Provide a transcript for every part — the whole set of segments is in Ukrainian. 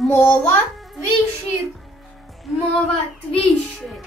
Мова твій щит. Мова твій щит.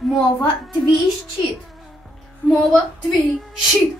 Мова твій щит. Мова твій щит.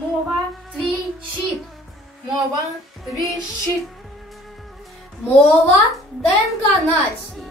Мова твій щит. Мова твій щит. Мова ДНК нації.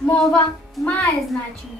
Мова має значення.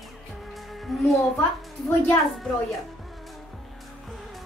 Мова твоя зброя.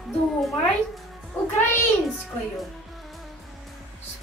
Думай українською.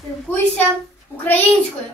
Спілкуйся українською.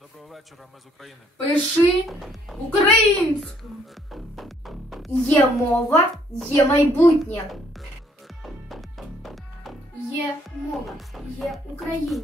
Доброго вечора, ми з України. Пиши українською. Є мова, є майбутнє. Є мова, є Україна.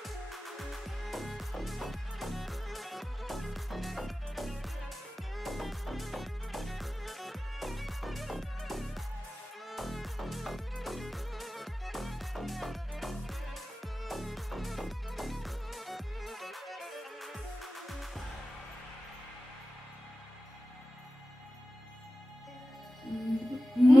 muito,